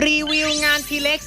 รีวิวงาน ทีเล็ก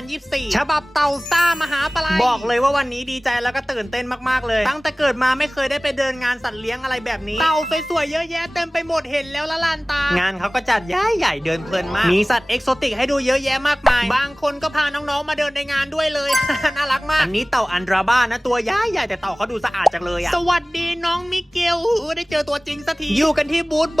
2024 ฉบับเต่าซ่ามหาปลายบอกเลยว่าวันนี้ดีใจแล้วก็ตื่นเต้นมากๆเลย ตั้งแต่เกิดมาไม่เคยได้ไปเดินงานสัตว์เลี้ยงอะไรแบบนี้ เต่าสวยๆเยอะแยะเต็มไปหมดเห็นแล้วละลานตา งานเขาก็จัดย้ายใหญ่เดินเพลินมาก มีสัตว์เอกโซติกให้ดูเยอะแยะมากมาย บางคนก็พาน้องๆมาเดินในงานด้วยเลย น่ารักมาก อันนี้เต่าอันดราบ้านะตัวย้ายใหญ่แต่เต่าเขาดูสะอาดจังเลยอะสวัสดีน้องมิเกลเออได้เจอตัวจริงสักที อยู่กันที่บูธบ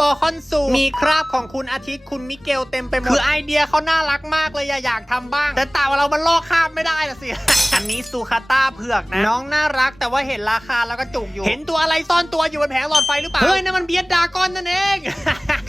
อคอนซูมีคราบของคุณอาทิตย์คุณมิเกลเต็มไปหมด คือไอเดียเขาน่ารักมากเลยอะอยากทำบ้าง แต่เต่าเรามันลอกคราบไม่ได้ละสิ อันนี้ซูคาต้าเผือกนะ น้องน่ารักแต่ว่าเห็นราคาแล้วก็จุกอยู่ เห็นตัวอะไรซ่อนตัวอยู่บนแผงหลอดไฟหรือเปล่า เฮ้ยนั่นมันเบียดดากอนนั่นเอง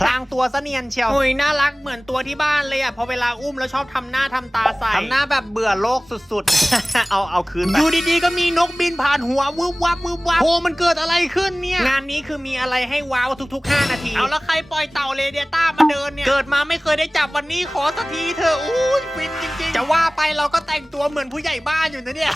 พลางตัวเสนียนเชียวโอ้ยน่ารักเหมือนตัวที่บ้านเลยอะพอเวลาอุ้มแล้วชอบทำหน้าทำตาใส่ทำหน้าแบบเบื่อโลกสุดๆ เอาเอาคืนไปอยู่ดีๆก็มีนกบินผ่านหัววืบวับวืบวับโอ้มันเกิดอะไรขึ้นเนี่ย งานนี้คือมีอะไรให้ว้าวทุกๆ 5 นาที เอาแล้วใครปล่อยเต่าเรเดียต้ามาเดินเนี่ย เกิดมาไม่เคยได้จับวันนี้ขอสักทีเถอะอุ้ยฟินจริงๆ จะว่าไปเราก็แต่งตัวเหมือนผู้ใหญ่บ้านอยู่นะเนี่ย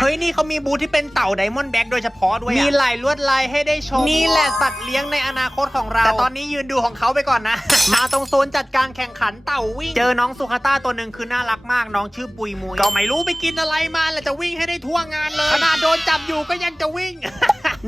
เฮ้ยนี่เขามีบูธที่เป็นเต่าไดมอนด์แบ็กโดยเฉพาะด้วยอะมีหลายลวดลายให้ได้ชมนี่แหละสัตว์เลี้ยงในอนาคตของเรา แต่ตอนนี้ยืนดูของเขาไปก่อนนะ มาตรงโซนจัดการแข่งขันเต่าวิ่ง เจอน้องสุคาต้าตัวหนึ่งคือน่ารักมากน้องชื่อปุยมุยก็ไม่รู้ไปกินอะไรมาแหละจะวิ่งให้ได้ทั่วงานเลยขนาดโดนจับอยู่ก็ยังจะวิ่ง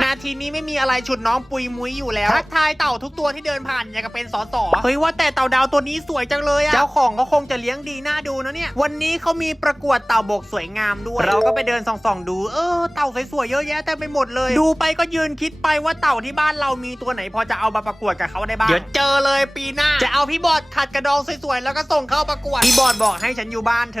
นาทีนี้ไม่มีอะไรฉุดน้องปุยมุยอยู่แล้วทักทายเต่าทุกตัวที่เดินผ่านอย่างกับเป็นสอสอเฮ้ยว่าแต่เต่าดาวตัวนี้สวยจังเลยอะเจ้าของก็คงจะเลี้ยงดีน่าดูนะเนี่ย วันนี้เขามีประกวดเต่าบกสวยงามด้วย เราก็ไปเดินส่องๆดู เออเต่าสวยๆเยอะแยะเต็มไปหมดเลย ดูไปก็ยืนคิดไปว่าเต่าที่บ้านเรามีตัวไหนพอจะเอามาประกวดกับเขาได้บ้างเดี๋ยวเจอเลยปีหน้า จะเอาพี่บอดขัดกระดองสวยๆแล้วก็ส่งเข้าประกวดพี่บอดบอกให้ฉันอยู่บ้านเถ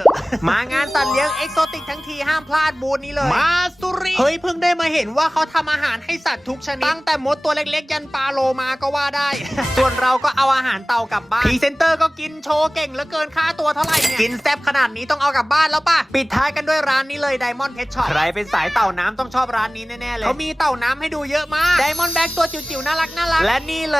อะมางานสัตว์เลี้ยงเอ็กโซติกทั้งทีห้ามพลาดบูธนี้เลย มาสุริเฮ้ยเพิ่งได้มาเห็นว่าเขาทำอาหารให้สัตว์ทุกชนิดตั้งแต่มดตัวเล็กๆ ยันปลาโลมาก็ว่าได้ ส่วนเราก็เอาอาหารเต่ากลับบ้านพรีเซนเตอร์ก็กินโชว์เก่งเหลือเกินค่าตัวเท่าไหร่เนี่ยกินแซ่บขนาดนี้ต้องเอากลับบ้านแล้วป่ะปิดท้ายกันด้วยร้านนี้เลยไดมอนด์เพชช็อปใครเป็นสายเต่าน้ำต้องชอบร้านนี้แน่ๆเลยเขามีเต่าน้ำให้ดูเยอะมากไดมอนด์แบ็กตัวจิ๋วๆน่ารักน่ารักและนี่เล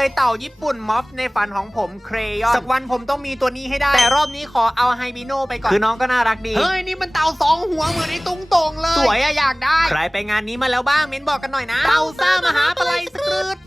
ยเต่าญี่ปุ่นมอฟในฝันของผมเครยอนสักวันผมต้องมีตัวนี้ให้ได้ แต่รอบนี้ขอเอาไฮบิโนไปก่อนคือน้องก็น่ารักดีเฮ้ยนี่มันเต่าสองหัวเหมือนไอ้ตุ้งโตงเลย สวยอะอยากได้ ใครไปงานนี้มาแล้วบ้างเม้นบอกกันหน่อยนะเต่าซ่ามหาปลายสกรืด